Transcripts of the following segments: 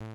I'm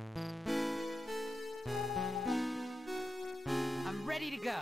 ready to go.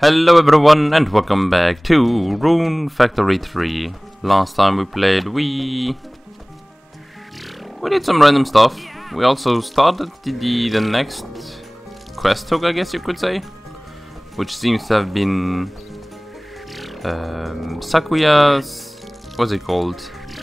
Hello everyone and welcome back to Rune Factory 3. Last time we played we... We did some random stuff. We also started the, the, next quest hook I guess you could say. Which seems to have been... Um, Sakuya's... What's it called?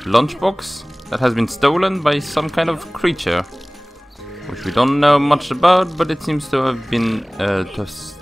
Lunchbox? That has been stolen by some kind of creature. Which we don't know much about, but it seems to have been... Uh, s-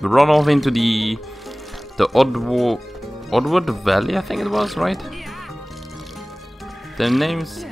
run off into the the Oddwo Oddwood Valley, I think it was, right? The names,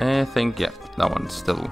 I think, yeah, that one's still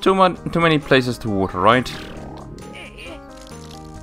too much, too many places to water, right?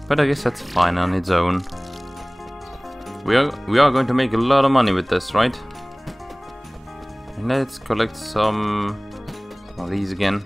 But I guess that's fine on its own. We are we are going to make a lot of money with this, right? And let's collect some of these again.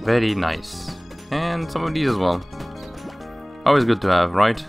Very nice. And some of these as well. Always good to have, right?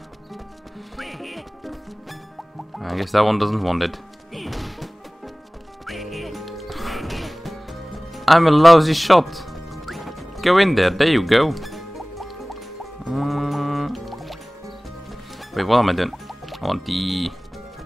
I guess that one doesn't want it. I'm a lousy shot. Go in there, there you go. Mm. Wait, what am I doing? I want the...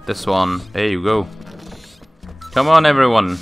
This one. There you go. Come on, everyone.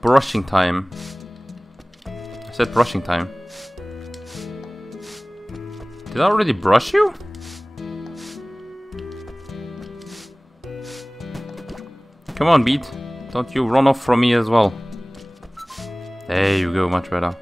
Brushing time. I said brushing time. Did I already brush you? Come on, Beat. Don't you run off from me as well. There you go, much better.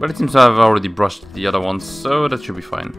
But it seems I've already brushed the other ones, so that should be fine.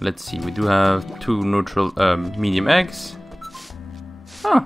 Let's see, we do have two neutral, um, medium eggs. Huh.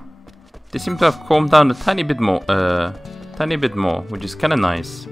They seem to have calmed down a tiny bit more, uh, tiny bit more, which is kind of nice.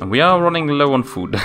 And we are running low on food.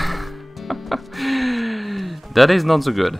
that is not so good.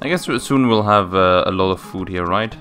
I guess soon we'll have uh, a lot of food here, right?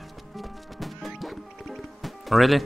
Really?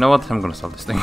You know what? I'm gonna sell this thing.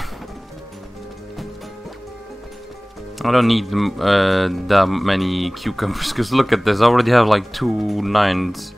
I don't need uh, that many cucumbers, because look at this, I already have like two nines.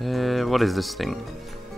Uh, what is this thing?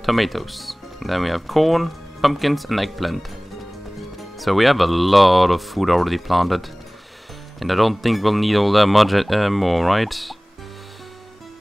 Tomatoes. Then we have corn, pumpkins, and eggplant. So we have a lot of food already planted. And I don't think we'll need all that much uh, more, right?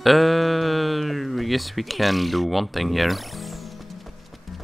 Uh, I guess we can do one thing here.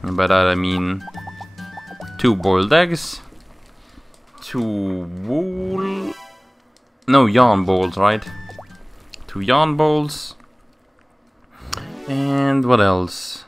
And by that I mean two boiled eggs, two wool, no yarn balls, right? Two yarn balls, and what else?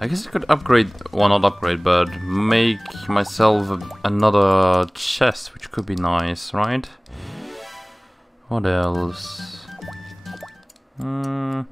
I guess I could upgrade, well not upgrade, but make myself another chest, which could be nice, right? What else? Hmm.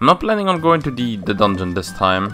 I'm not planning on going to the, the dungeon this time.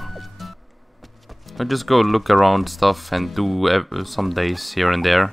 I'll just go look around stuff and do some days here and there.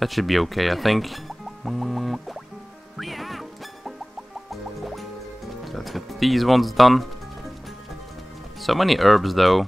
That should be okay, I think. Hmm. Let's get these ones done. So many herbs though.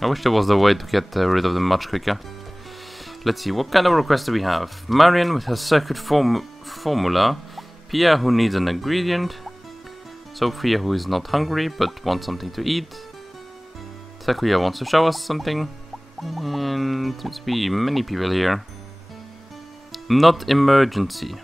I wish there was a way to get uh, rid of them much quicker. Let's see, what kind of request do we have? Marian with her circuit form formula. Pierre who needs an ingredient. Sofia who is not hungry but wants something to eat. Sakuya wants to show us something. And seems to be many people here. Not emergency.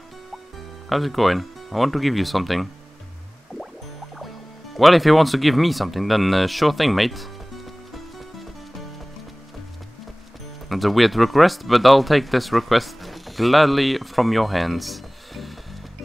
How's it going? I want to give you something. Well, if he wants to give me something, then uh, sure thing, mate. It's a weird request, but I'll take this request gladly from your hands.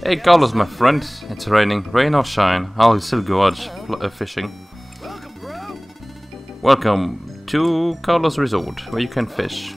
Hey, Carlos, my friend. It's raining. Rain or shine, I'll still go out uh, fishing. Welcome to Carlos Resort, where you can fish.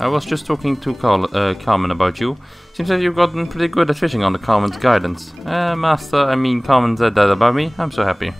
I was just talking to Carl, uh, Carmen about you. Seems that you've gotten pretty good at fishing under Carmen's guidance. Uh, master, I mean Carmen said that about me. I'm so happy.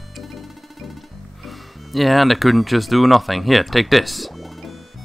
Yeah, and I couldn't just do nothing. Here, take this.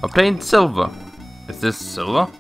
Obtained silver. Is this silver?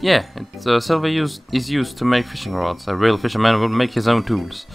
Yeah, it's, uh, silver used, is used to make fishing rods. A real fisherman will make his own tools.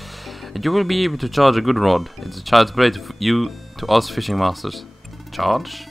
And you will be able to charge a good rod. It's a child's play to you to us fishing masters. Charge?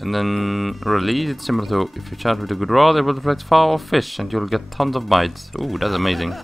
And then release, it's similar to if you charge with a good rod, it will reflect far off fish and you'll get tons of bites. Ooh, that's amazing.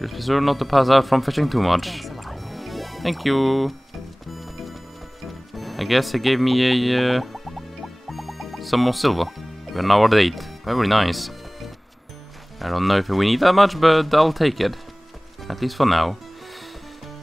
Just be sure not to pass out from fishing too much. Thank you. I guess he gave me a uh, some more silver. We're now at 8. Very nice. I don't know if we need that much, but I'll take it. At least for now.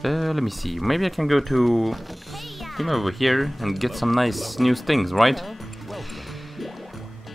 Uh, let me see. Maybe I can go to him over here and get some nice new things, right?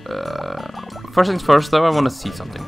Uh, first things first, though, I want to see something.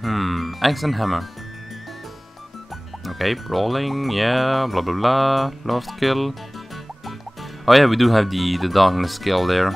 Hmm, axe and hammer. Okay, brawling, yeah, blah blah blah, love skill. Oh yeah, we do have the, the darkness skill there.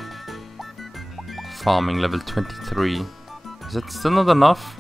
Farming level 23. Is that still not enough?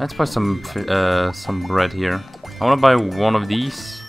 Let's buy some uh, some bread here. I want to buy one of these.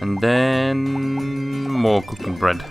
And then more cooking bread.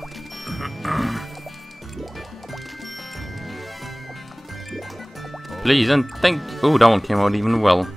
Please and thank. Oh, that one came out even well.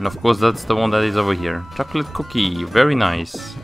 And of course, that's the one that is over here. Chocolate cookie, very nice.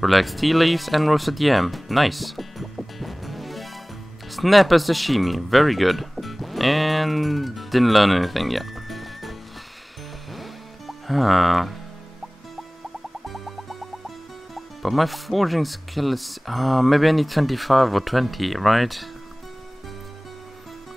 Relaxed tea leaves and roasted yam, nice. Snapper sashimi, very good. And didn't learn anything yet. Huh. But my forging skill is... Uh, maybe I need 25 or 20, right?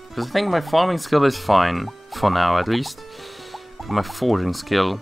Because I think my farming skill is fine, for now at least. My forging skill...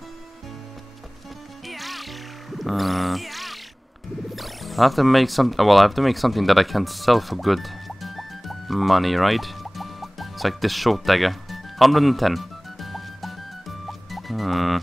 Hmm. I have to make some... Well, I have to make something that I can sell for good money, right? It's like this short dagger. 110. Hmm.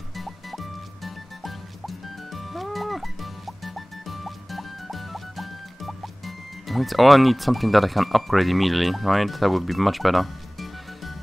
Oh, I need something that I can upgrade immediately, right? That would be much better.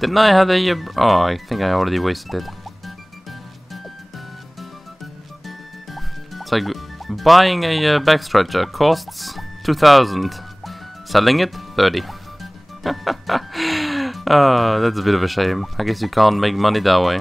Didn't I have a... uh, Oh, I think I already wasted it. Buying a uh, backstretcher costs 2000. Selling it 30. Ah, that's a bit of a shame. I guess you can't make money that way.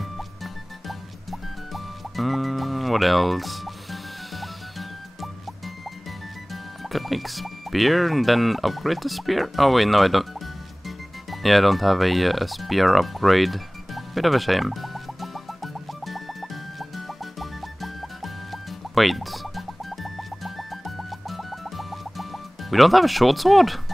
Mm, what else? Could make spear and then upgrade the spear. Oh wait, no, I don't. Yeah, I don't have a, uh, a spear upgrade. Bit of a shame. Wait. We don't have a short sword?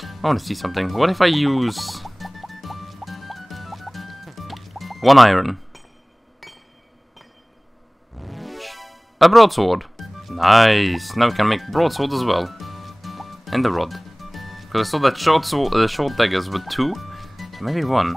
I want to see something. What if I use... One iron. A broadsword. Nice. Now we can make broadsword as well. And the rod. Because I saw that short sword, uh, short daggers with two. So maybe one.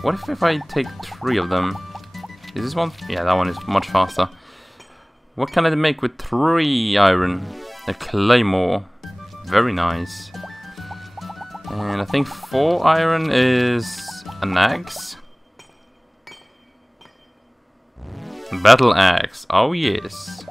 What if, if I take three of them? Is this one? Yeah, that one is much faster. What can I make with three iron? A claymore. Very nice. And I think four iron is an axe. Battle axe. Oh yes.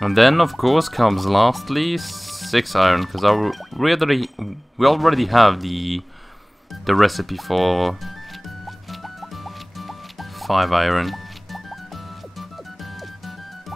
And then of course comes lastly six iron because I we already we already have the the recipe for five iron.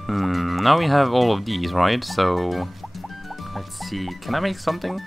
Hmm. Now we have all of these, right? So let's see. Can I make something?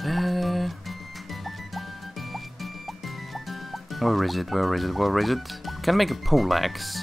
Uh, where is it? Where is it? Where is it? Can I make a poleaxe?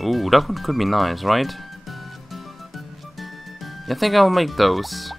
Ooh, that one could be nice, right? I think I'll make those.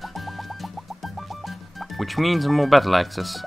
Which means more battle axes.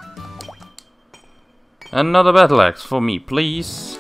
Another battle axe for me, please.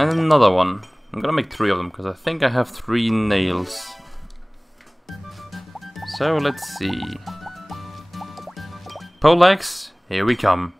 And another one. I'm gonna make three of them, because I think I have three nails. So let's see. Poleaxe, here we come.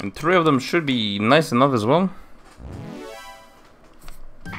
And three of them should be nice enough as well.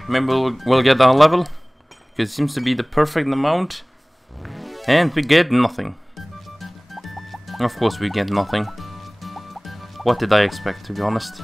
Maybe we'll, we'll get our level. Because it seems to be the perfect amount. And we get nothing. Of course we get nothing. What did I expect, to be honest?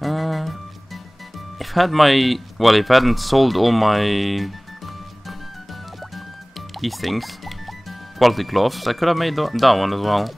Uh, if I had my... Well, if I hadn't sold all my... these things. Quality cloths. I could have made that one as well.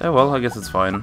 Yeah, well, I guess it's fine.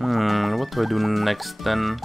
Hmm, what do I do next then?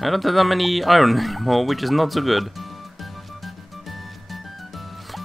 I don't have that many iron anymore, which is not so good.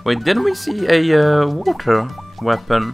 Wait, didn't we see a uh, water weapon?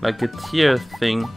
Like a tier thing.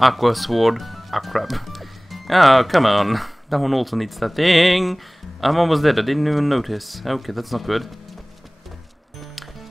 Aqua sword. Ah, crap. oh, come on. That one also needs that thing. I'm almost dead. I didn't even notice. Okay, that's not good.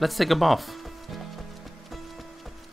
Let's take a bath.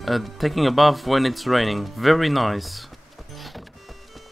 Uh, taking a bath when it's raining. Very nice.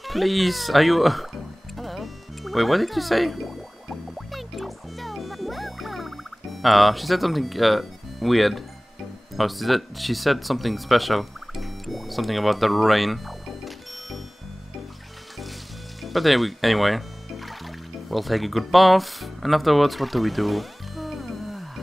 Please, are you... Hello. Wait, what did you say? Ah, she said something uh, weird. Oh, she said, she said something special. Something about the rain. But there we, anyway. We'll take a good bath, and afterwards, what do we do?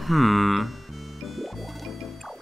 Hmm.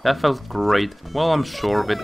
That felt great. Well, I'm sure of it.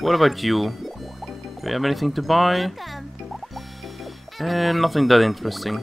What about you? Do we have anything to buy? And Eh, nothing that interesting.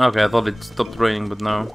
Okay, I thought it stopped raining, but no.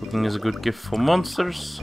Cooking is a good gift for monsters.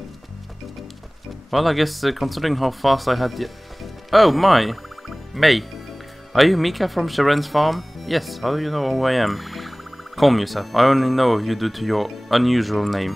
Well, I guess uh, considering how fast I had the... Oh, my! May! Are you Mika from Sharance's farm? Yes, how do you know who I am? Calm yourself, I only know of you due to your unusual name.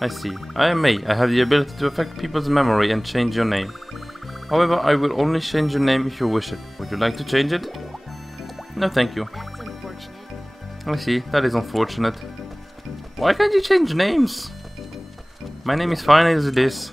I see. I am May. I have the ability to affect people's memory and change your name. However, I will only change your name if you wish it. Would you like to change it? No, thank you. I see, that is unfortunate. Why can't you change names? My name is fine as it is.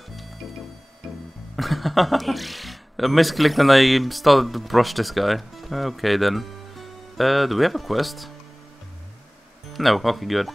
I misclicked and I started to brush this guy. Okay then. Uh, do we have a quest? No, okay, good.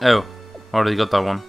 Oh, already got that one.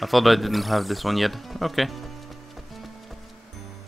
I thought I didn't have this one yet. Okay.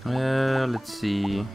Let's see.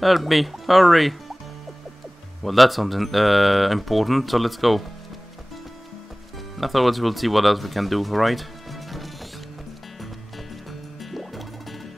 Help me, hurry! Well, that's something uh, important, so let's go. Afterwards, we'll see what else we can do, right?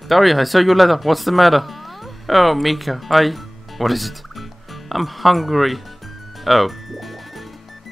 Daria, I saw your letter. What's the matter? Oh, Mika, I... What is it? I'm hungry. Oh.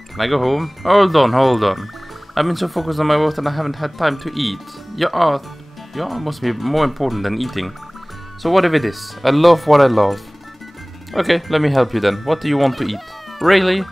Can I go home? Hold on, hold on. I've been so focused on my work that I haven't had time to eat. Your art... Your art must be more important than eating. So what if it is? I love what I love. Okay, let me help you then. What do you want to eat? Really?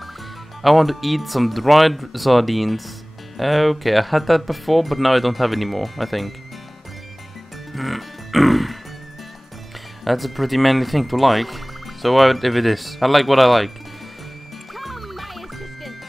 I want to eat some dried sardines. Okay, I had that before, but now I don't have any more, I think. That's a pretty manly thing to like. So what if it is? I like what I like.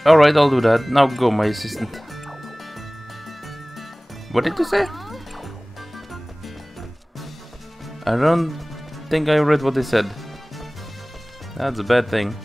Alright, I'll do that. Now go, my assistant. What did you say? I don't think I read what they said. That's a bad thing.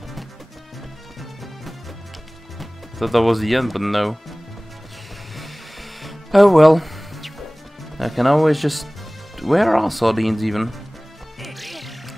Thought that was the end, but no. Oh well. I can always just... Where are sardines even?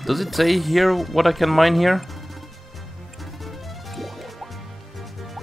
Does it say here what I can mine here?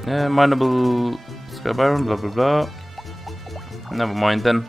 Uh, mineable iron, blah blah blah. Never mind then.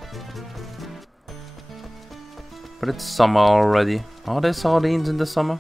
But it's summer already. Are there sardines in the summer?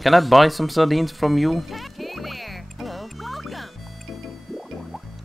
Can I buy some sardines from you?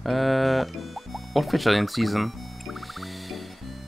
Uh, what fish are in season?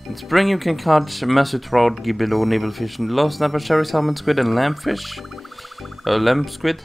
In spring you can catch massive trout, gibbelow, navelfish, and low snapper, cherry salmon, squid, and lampfish. Uh, lamp squid.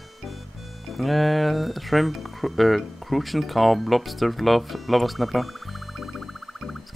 Uh, shrimp, cru uh, crucian, lobster, love, lava snapper.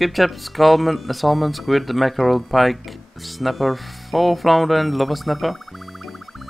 Skipjack, salmon, salmon, squid, mackerel, pike, snapper, four flounder, and lava snapper.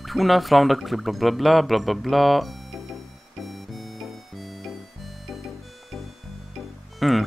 Tuna, flounder, blah blah blah blah blah blah. Hmm.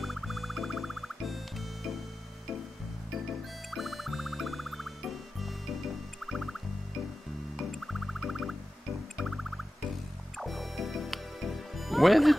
Where.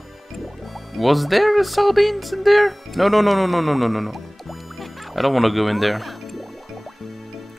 Was there a sardines in there? No, no, no, no, no, no, no, no, no. I don't want to go in there.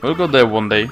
We'll go there one day.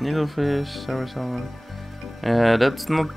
Needlefish, sour salmon. Uh, that's not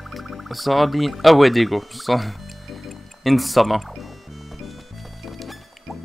sardine. Oh, wait, there you go. So, in summer.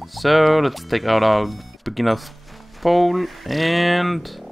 So, let's take out our beginner's pole and...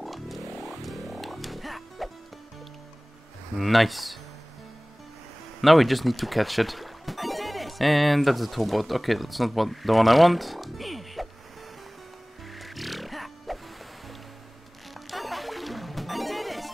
Nice. Now we just need to catch it. And that's a towboat. Okay, that's not what the one I want.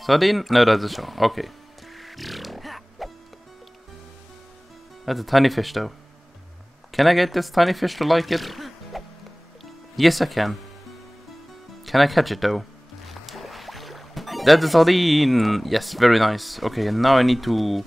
Sardine? No, that's a show. Okay. That's a tiny fish though. Can I get this tiny fish to like it? Yes, I can. Can I catch it though? That's a sardine! Yes, very nice. Okay, and now I need to...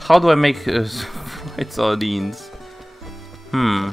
How do I make uh, fried sardines? Hmm.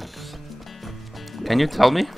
Can you tell me?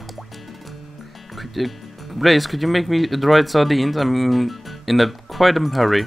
Could, uh, Blaze, could you make me dried sardines? I'm in a quite a hurry.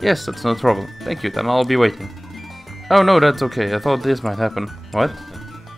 Yes, that's no trouble. Thank you, then I'll be waiting. Oh no, that's okay. I thought this might happen. What?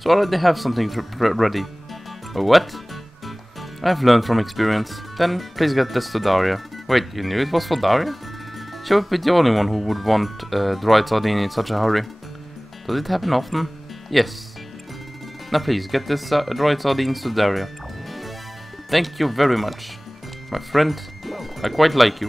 So I already have something ready. What? I've learned from experience. Then please get this to Daria. Wait, you knew it was for Daria? She would be the only one who would want uh, dried sardine in such a hurry. Does it happen often? Yes. Now please, get this uh, dried sardines to Daria. Thank you very much. My friend, I quite like you.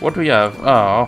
What do we have? Ah,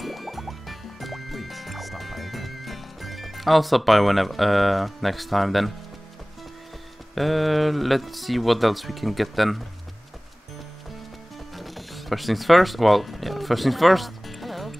Please stop by. I'll stop by whenever, uh, next time then. Uh, let's see what else we can get then. First things first, well, yeah, first things first, Hello.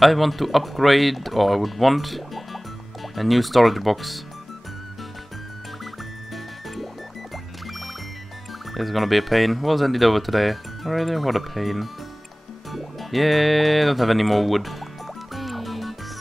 I want to upgrade, or I would want, a new storage box. It's gonna be a pain. We'll send it over today. Alright, what a pain. Yeah, I don't have any more wood. Thanks.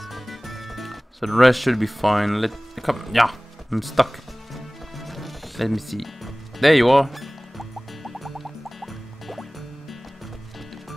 So the rest should be fine. Let come. Yeah, I'm stuck. Let me see. There you are.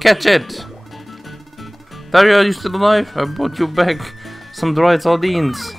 Catch it! Daria, are you still alive? I brought you back some dried sardines.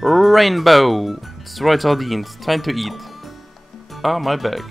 Rainbow! It's dried sardines. Time to eat. Ah, my bag.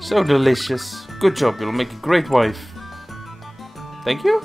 So delicious. Good job, you'll make a great wife. Thank you?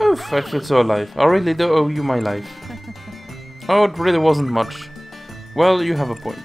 Oof, I feel so alive. I really do owe you my life. oh, it really wasn't much. Well, you have a point.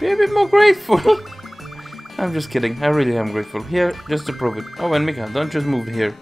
Be a bit more grateful. I'm just kidding. I really am grateful. Here, just to prove it. Oh, and Mika, don't just move here.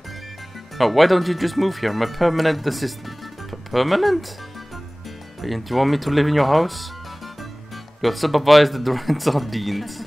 Oh, why don't you just move here? My permanent assistant. P permanent? Didn't you want me to live in your house? You'll supervise the dried sardines.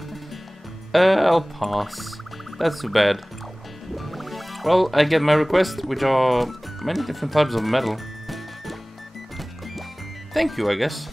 Uh, I'll pass. That's too bad. Well, I get my request, which are many different types of metal. Thank you, I guess.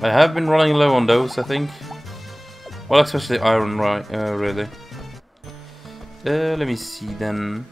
I have been running low on those, I think. Well, especially iron, right? Uh, really. Uh, let me see then.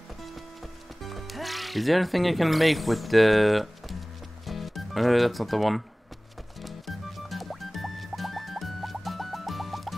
Is there anything I can make with the... Uh, that's not the one.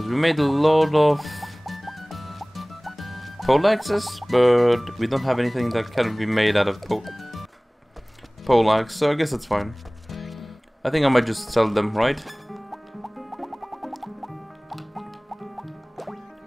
we made a lot of pole axes, but we don't have anything that can be made out of pole, pole so I guess that's fine. I think I might just sell them, right?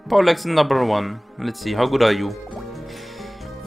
Pole axe number one. Let's see, how good are you?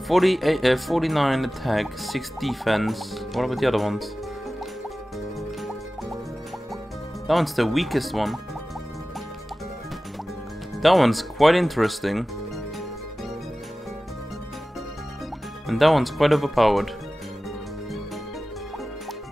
48, uh, 49 attack, 6 defense. What about the other ones? That one's the weakest one. That one's quite interesting. And that one's quite overpowered.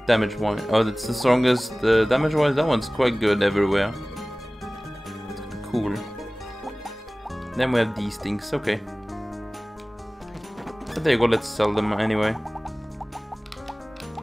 Damage wise. Oh, that's the strongest. Uh, damage wise, that one's quite good everywhere. Cool. Then we have these things. Okay. But there you go, let's sell them anyway.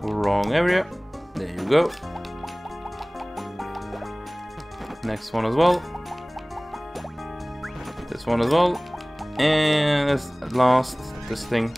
Wrong area. There you go. Next one as well. This one as well. And last, this thing.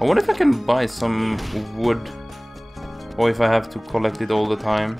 I wonder if I can buy some wood. Or if I have to collect it all the time.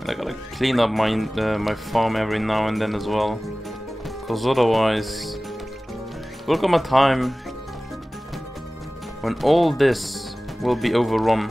And I gotta clean up my uh, my farm every now and then as well, cause otherwise, will come a time when all this will be overrun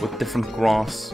with different grass.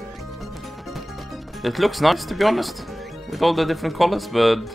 It looks nice to be honest, with all the different colors, but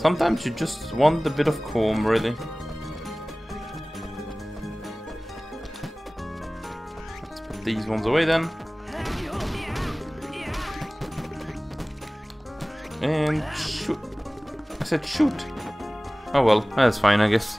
sometimes you just want a bit of calm, really. Let's put these ones away then. And shoot. I said shoot. Oh well, that's fine, I guess.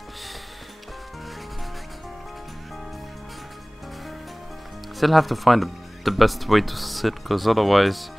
Still have to find the, best way to sit, because otherwise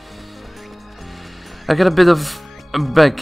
I get a bit of a back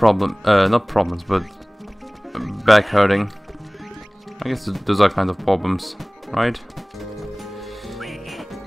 problem. Uh, not problems, but back hurting. I guess those are kind of problems, right?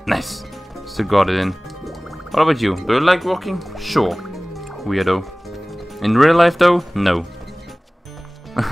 Nice. Still got it in. What about you? Do you like walking? Sure. Weirdo. In real life though? No.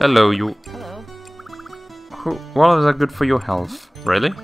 Hello, you. Hello. Who, well, is that good for your health? Really?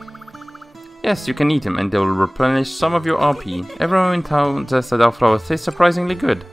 Yes, you can eat them and they will replenish some of your RP. Everyone in town says that our flowers taste surprisingly good.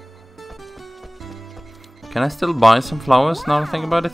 Can I still buy some flowers now I think about it?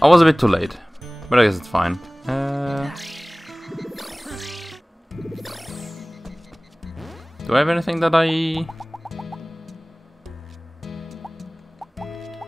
I was a bit too late, but I guess it's fine. Uh, do I have anything that I...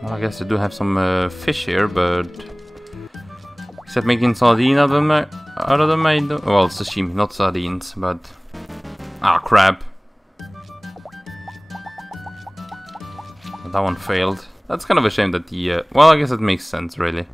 Well, I guess I do have some uh, fish here, but... Except making sardine out of them, out of them Well, sashimi, not sardines, but... Ah, crap. That one failed. That's kind of a shame that the... Uh, well, I guess it makes sense, really.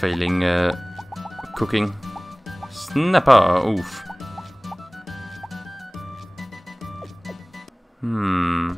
Failing uh, cooking. Snapper! Oof. Hmm.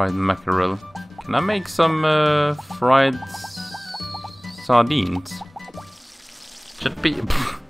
Fried mackerel. Can I make some uh, fried sardines? Should be.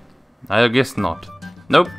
I guess not. Nope.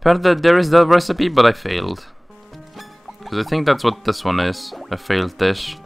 Apparently there is the recipe, but I failed. Because I think that's what this one is. A failed dish.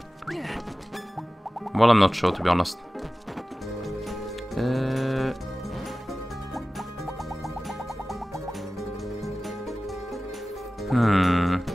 Well, I'm not sure to be honest. Uh, hmm.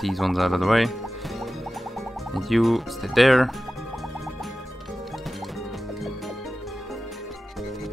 These ones out of the way. And you stay there.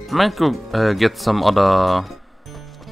I might go uh, get some other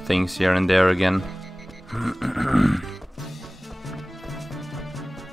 things here and there again.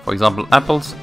For example, apples.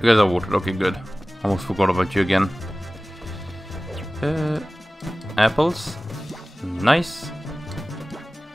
You guys are watered. Okay, good. Almost forgot about you again. Uh, apples. Nice.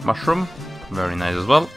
Mushroom. Very nice as well.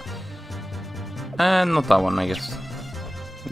And not that one, I guess.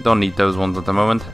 Don't need those ones at the moment.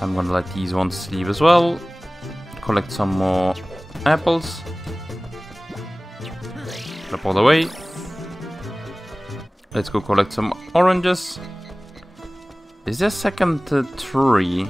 I'm gonna let these ones sleep as well. Collect some more apples. Drop all the way. Let's go collect some oranges. Is there a second uh, tree?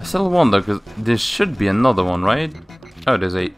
I still wonder, because there should be another one, right? Oh, there's a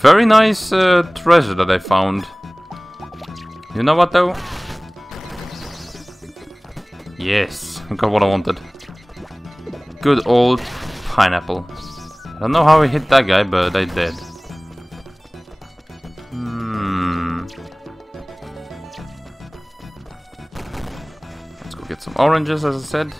very nice uh, treasure that I found. You know what, though? Yes, I got what I wanted. Good old pineapple. I don't know how I hit that guy, but I did. Hmm. Let's go get some oranges, as I said.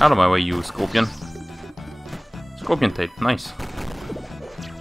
Out of my way, you scorpion. Scorpion tape, nice.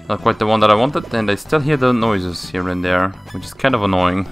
Not quite the one that I wanted, and I still hear the noises here and there, which is kind of annoying.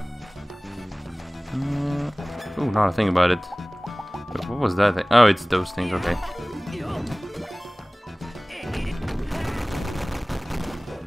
Uh, oh, now I think about it. What was that thing? Oh, it's those things, okay.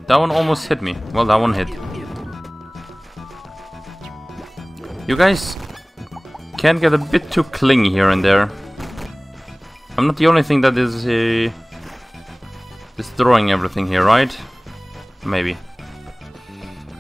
That one almost hit me. Well, that one hit. You guys can get a bit too clingy here and there. I'm not the only thing that is uh, destroying everything here, right? Maybe.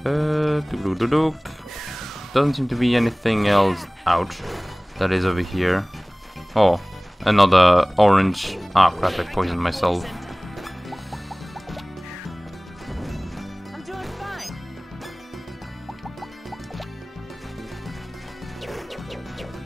Uh, doo -doo -doo Doesn't seem to be anything else. Ouch. That is over here. Oh, another orange. Ah, crap! I poisoned myself. I'm doing fine.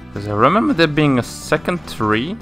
Because I remember there being a second tree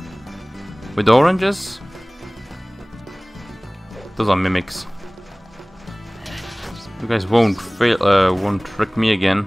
with oranges. Those are mimics. You guys won't fail, uh, won't trick me again.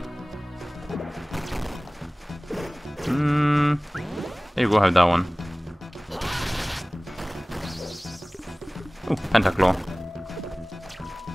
Hmm. There you go, have that one. Oh, Pentaclaw.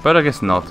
But I guess not.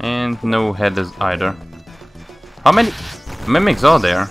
And no headers either. How many mimics are there?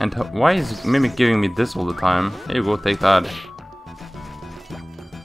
And why is Mimic giving me this all the time? Here you go, take that.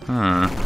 Hmm.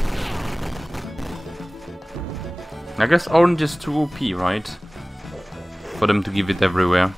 I guess orange is too OP, right? For them to give it everywhere.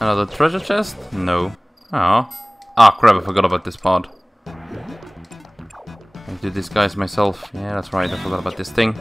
Another treasure chest? No. Ah. Ah, crap, I forgot about this part. I do this guys myself. Yeah, that's right, I forgot about this thing.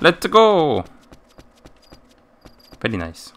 Let's go! Very nice.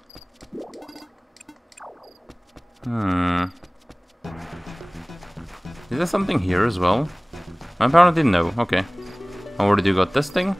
Hmm. Is there something here as well? I apparently no, okay. I already got this thing,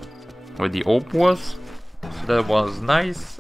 where the orb was. So that was nice.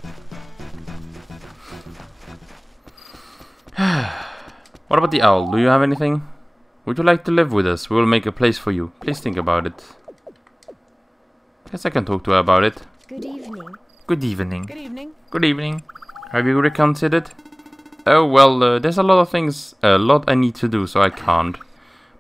what about the owl? Do you have anything? Would you like to live with us? We will make a place for you. Please think about it. Guess I can talk to her about it. Good evening. Good evening. Good evening. Good evening. Have you reconsidered? Oh, well, uh, there's a lot of things, a lot I need to do, so I can't.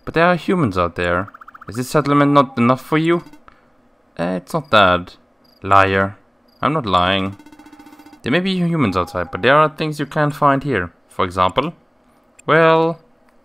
But there are humans out there. Is this settlement not enough for you? Uh, it's not that. Liar. I'm not lying. There may be humans outside, but there are things you can't find here. For example, well,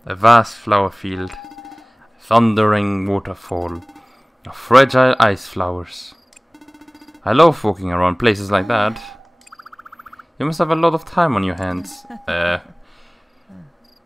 a vast flower field, a thundering waterfall, a fragile ice flowers. I love walking around places like that. You must have a lot of time on your hands. Uh,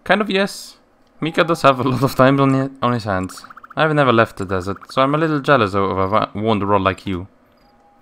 kind of yes. Mika does have a lot of time on, hi- on his hands. I've never left the desert, so I'm a little jealous of a wanderer like you.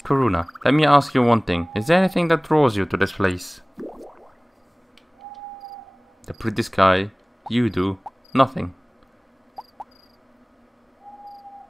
Kuruna, let me ask you one thing. Is there anything that draws you to this place? The pretty sky. You do. Nothing.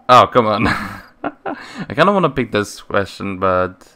Oh, come on. I kind of want to pick this question, but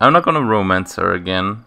I'm not gonna romance her again.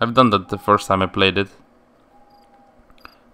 I've done that the first time I played it.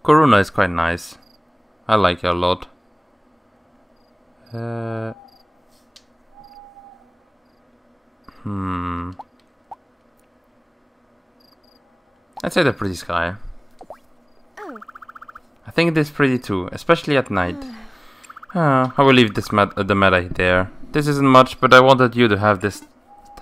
Kuruna is quite nice. I like her a lot. Uh, hmm. I'd say the pretty sky. I think it is pretty too, especially at night. Ah, I will leave this mat uh, the meta there. This isn't much, but I wanted you to have this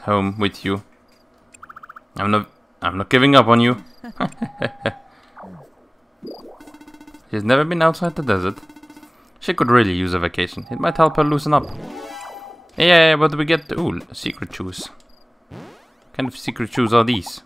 home with you. I'm not I'm not giving up on you. She's never been outside the desert. She could really use a vacation. It might help her loosen up. Yeah, but we get ooh, secret shoes. What kind of secret shoes are these?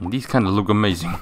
These kind of look amazing.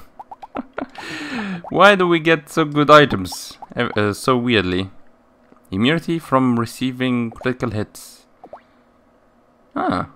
Why do we get so good items uh, so weirdly? Immunity from receiving critical hits. Ah.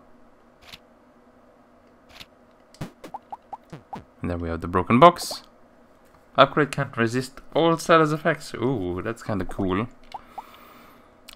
And then we have the broken box. Upgrade can't resist all status effects. Ooh, that's kind of cool.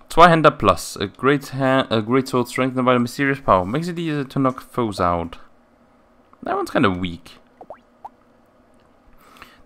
Twihanda Plus, a great hand, a great sword strengthened by the mysterious power, makes it easier to knock foes out. That one's kind of weak.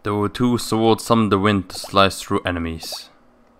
Were two swords summon the wind to slice through enemies.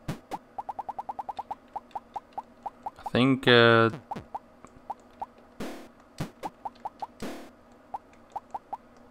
I think uh,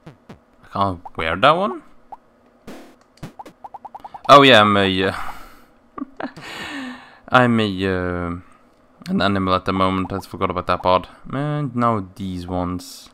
I can't wear that one. Oh yeah, I'm a uh, I'm a uh, an animal at the moment. I forgot about that part. And now these ones.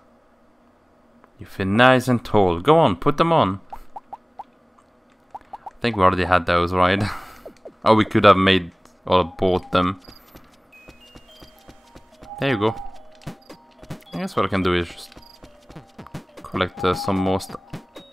You feel nice and tall. Go on, put them on. I think we already had those, right? or we could have made or bought them. There you go. I guess what I can do is just collect uh, some more st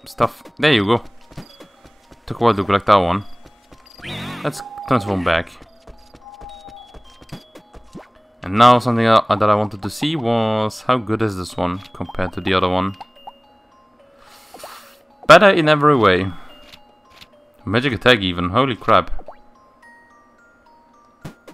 stuff. There you go. Took a while to collect that one. Let's transform back. And now something uh, that I wanted to see was how good is this one compared to the other one. Better in every way. Magic attack even, holy crap.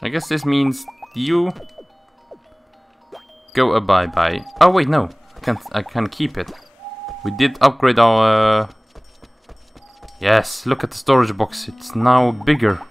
I guess this means you go a bye bye. Oh wait, no, I can't. I can keep it. We did upgrade our. Uh... Yes, look at the storage box. It's now bigger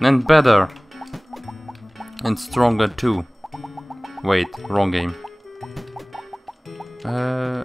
and better and stronger too. Wait, wrong game. Uh,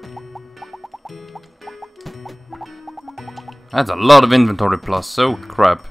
that's a lot of inventory plus. So crap.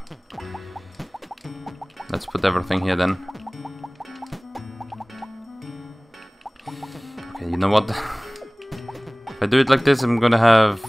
Let's put everything here then. Okay, you know what? if I do it like this, I'm gonna have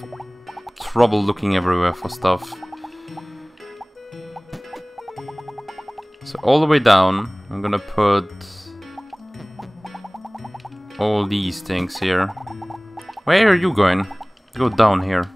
trouble looking everywhere for stuff. So all the way down, I'm gonna put all these things here. Where are you going? Go down here.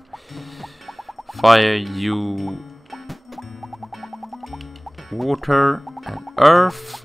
Fire, you... Water, and earth,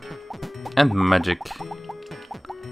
and magic.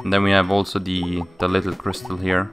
And then we have also the, the little crystal here.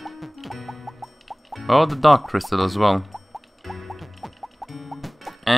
Oh, the dark crystal as well.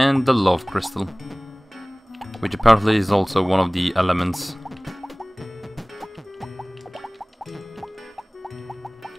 And the love crystal. Which apparently is also one of the elements.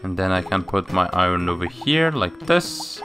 And then I can put my iron over here, like this.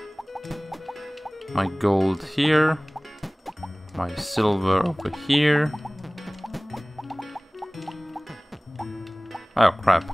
My gold here. My silver over here. Oh crap.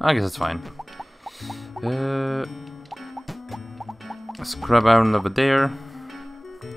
I guess it's fine. Uh, scrap iron over there.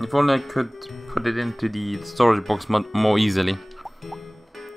If only I could put it into the storage box mo more easily.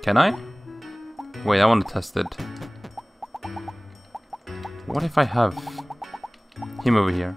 Can I? Wait, I want to test it. What if I have him over here?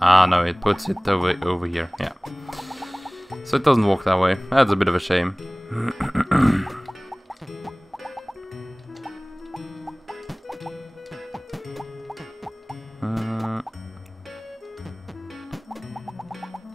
Ah, no, it puts it over over here. Yeah. So it doesn't work that way. That's a bit of a shame.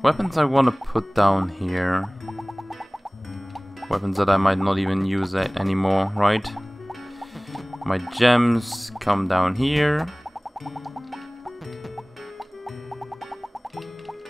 weapons I want to put down here. Weapons that I might not even use anymore, right? My gems come down here.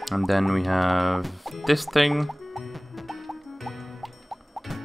And then we have this thing.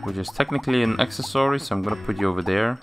Which is technically an accessory, so I'm gonna put you over there.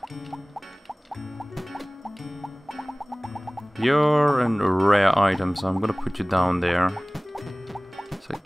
You're a rare item, so I'm gonna put you down there.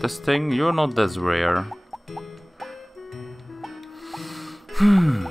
This thing, you're not as rare. Hmm.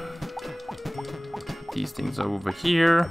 These things are over here.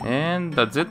And that's it.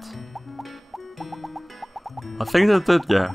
I think that's it, yeah.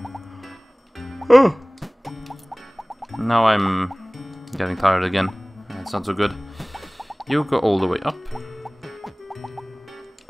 Oh. Now I'm getting tired again. It's not so good. You go all the way up.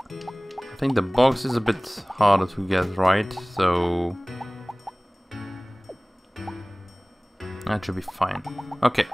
I think the box is a bit harder to get right, so... That should be fine. Okay.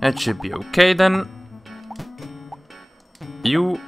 That should be okay then. You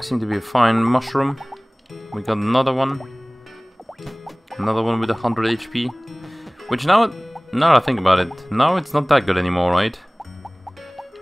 seem to be a fine mushroom. We got another one. Another one with 100 HP. Which now, now I think about it, now it's not that good anymore, right?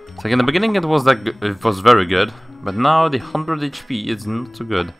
It's like in the beginning it was that it was very good, but now the 100 HP is not so good.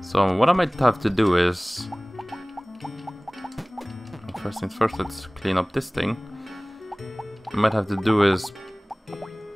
So what I might have to do is... First things first, let's clean up this thing. I might have to do is...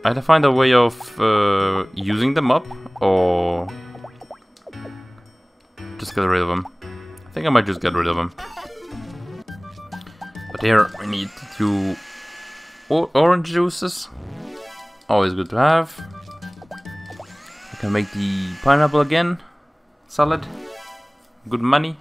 I have to find a way of uh, using them up, or... Just get rid of them. I think I might just get rid of them. But here we need to... Or orange juices. Always good to have. I can make the pineapple again. Salad. Good money.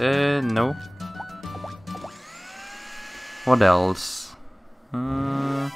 Uh, no. What else? Hmm.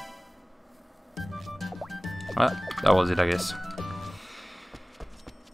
Well, that was it, I guess.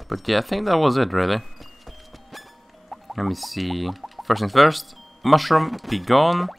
But yeah, I think that was it, really. Let me see. First things first. Mushroom, be gone.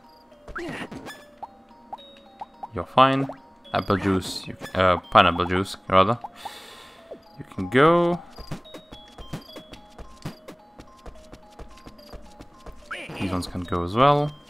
You're fine. Apple juice, you, uh, pineapple juice, rather. You can go. These ones can go as well.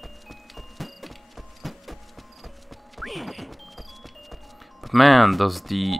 Man, does the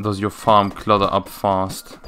does your farm clutter up fast?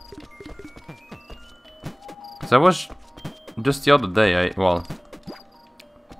Cause I was just the other day, I well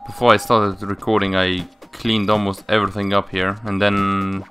before I started recording, I cleaned almost everything up here, and then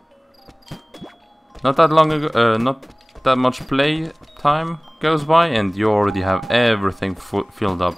not that long ago, uh, not that much play time goes by, and you already have everything filled up.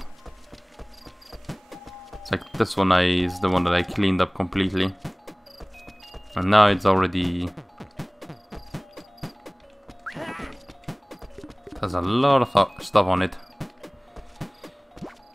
It's like this one I, is the one that I cleaned up completely, and now it's already There's a lot of stuff on it.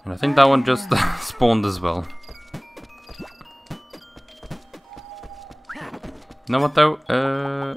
And I think that one just spawned as well. You know what though? Uh,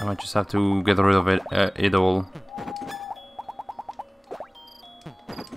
I might just have to get rid of it, uh, it all.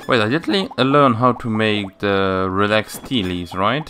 Wait, I did le- learn how to make the relaxed tea leaves, right?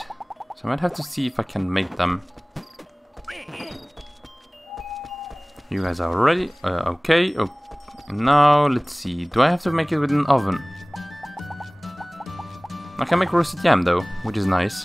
So I might have to see if I can make them. You guys are ready? Uh, okay. Oh, now, let's see. Do I have to make it with an oven? I can make roasted yam though, which is nice.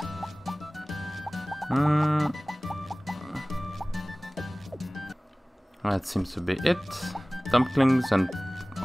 Mm. That seems to be it. Dumplings and...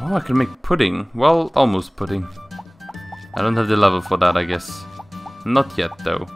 Oh, I can make pudding. Well, almost pudding. I don't have the level for that, I guess. Not yet, though.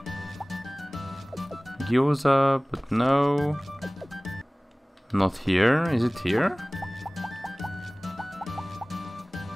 Gyoza, but no. Not here. Is it here?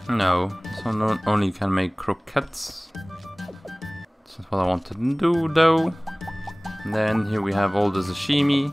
No. So no, only can make croquettes. That's what I wanted to do, though. And then here we have all the sashimi.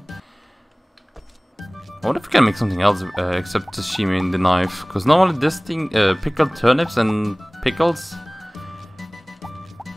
What if we can make something else uh, except sashimi in the knife? Because normally this thing, uh, pickled turnips and pickles,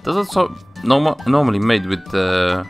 does also normal normally made with with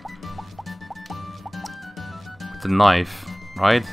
the knife, right?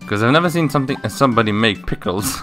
Because I've never seen something uh, somebody make pickles.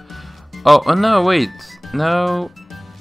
oh, oh no, wait, no.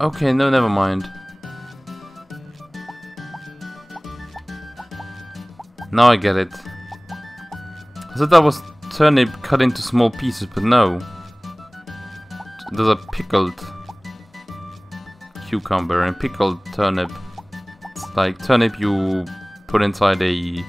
Okay, no, never mind. Now I get it. I thought that was turnip cut into small pieces, but no. There's a pickled cucumber and pickled turnip. It's like turnip you put inside a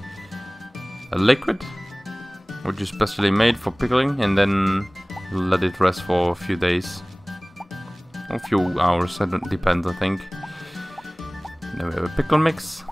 a liquid, which is specially made for pickling, and then let it rest for a few days. A few hours, it depends, I think. Then we have a pickle mix.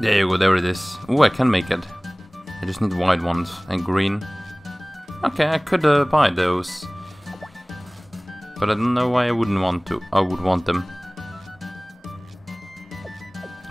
There you go, there it is. Oh, I can make it. I just need white ones and green. Okay, I could uh, buy those. But I don't know why I wouldn't want to. I would want them.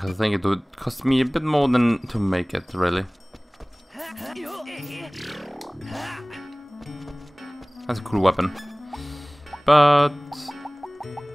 I think it would cost me a bit more than to make it, really. That's a cool weapon. But...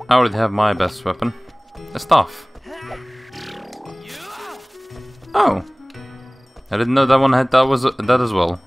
I already have my best weapon. A staff. Oh. I didn't know that one had that was that as well.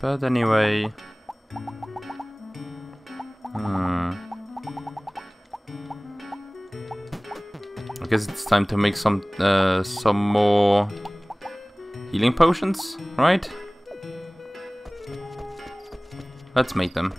But anyway. Guess it's time to make some uh, some more healing potions, right? Let's make them.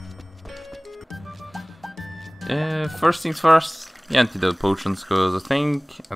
Uh, first things first, the antidote potions, because I think I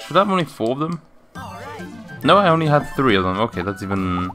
should I have only four of them? No, I only had three of them. Okay, that's even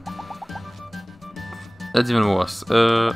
that's even worse. Uh,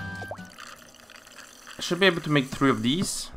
I should be able to make three of these,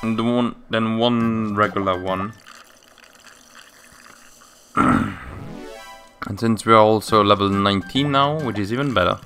and the one then one regular one. And since we are also level 19 now, which is even better.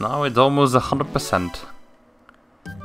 Now it's almost 100%.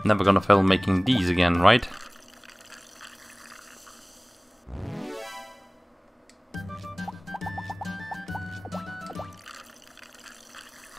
Never gonna fail making these again, right?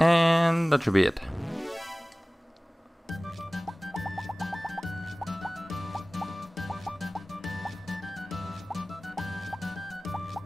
And that should be it.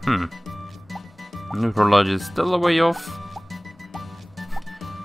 Hmm. Neutralodge is still a way off.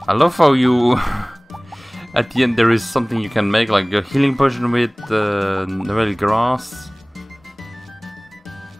I love how you... At the end there is something you can make, like a healing potion with uh, Noel grass.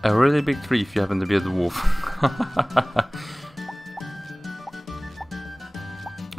A really big tree if you happen to be a dwarf.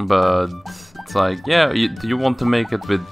but it's like, yeah, you, do you want to make it with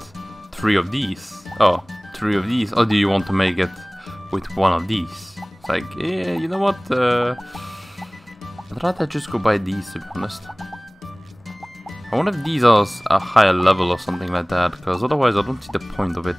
three of these? Oh, three of these? Or do you want to make it with one of these? It's like, yeah, you know what? Uh, I'd rather just go buy these, to be honest. I wonder if these are a higher level or something like that, because otherwise I don't see the point of it.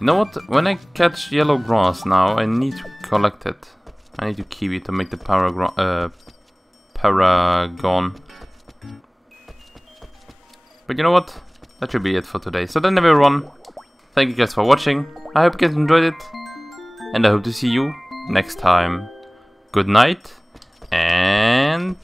You know what? When I catch yellow grass now, I need to collect it. I need to keep it to make the Para-Gone. Uh, Para-Gone. But you know what? That should be it for today. So then everyone, thank you guys for watching. I hope you guys enjoyed it. And I hope to see you next time. Good night and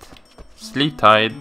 sleep tight.